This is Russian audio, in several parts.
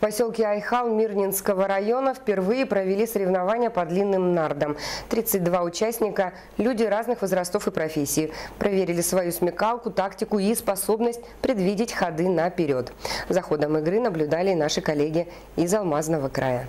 В поселке Айхал Мирнинского района впервые провели соревнования по длинным нардам. 32 участника – люди разных возрастов и профессий. Проверили свою смекалку, тактику и способность предвидеть ходы наперед. За ходом игры наблюдали наши коллеги из Алмазного края.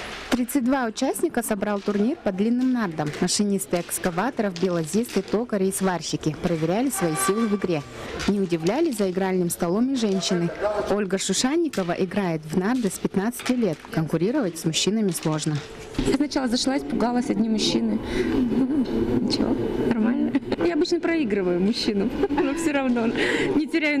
32 участника собрал турнир по длинным нардам. Машинисты экскаваторов, белозисты, токари и сварщики проверяли свои силы в игре. Не удивляли за игральным столом и женщины. Ольга Шушанникова играет в нарды с 15 лет. Конкурировать с мужчинами сложно. Я сначала зашла, испугалась одни мужчины. Ну, ничего, нормально. Я обычно проигрываю мужчину, но все равно не теряю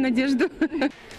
надежду.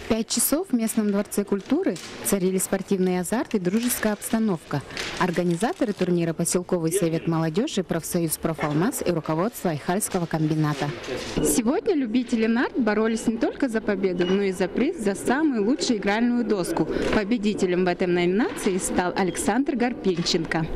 Пять часов в местном дворце культуры царили спортивный азарт и дружеская обстановка. Организаторы турнира «Поселковый совет молодежи», профсоюз «Профалмаз» и руководство Айхальского комбината. Сегодня любители нарт боролись не только за победу, но и за приз за самую лучшую игральную доску. Победителем в этой номинации стал Александр Гарпинченко.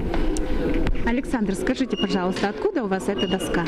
Александр, скажите, пожалуйста, откуда у вас эта доска?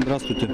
Здравствуйте.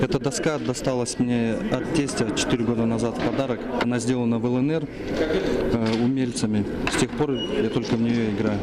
Эта доска досталась мне от тестя 4 года назад в подарок. Она сделана в ЛНР э, умельцами. С тех пор я только в нее играю.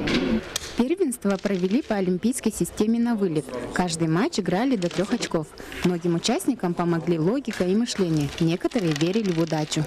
Первенство провели по олимпийской системе на вылет. Каждый матч играли до трех очков. Многим участникам помогли логика и мышление. Некоторые верили в удачу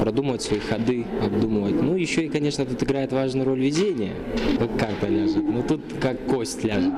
продумывать свои ходы, обдумывать. Ну, еще и, конечно, тут играет важную роль везение. Карта ляжет. Но тут как кость ляжет.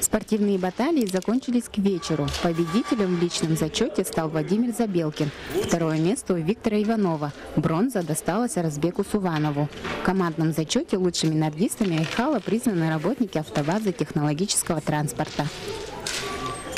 Спортивные баталии закончились к вечеру. Победителем в личном зачете стал Владимир Забелкин. Второе место у Виктора Иванова. Бронза досталась Разбеку Суванову. В командном зачете лучшими нордистами Айхала признаны работники автобазы технологического транспорта.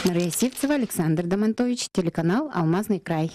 Мария Сивцева, Александр Домонтович, телеканал «Алмазный край».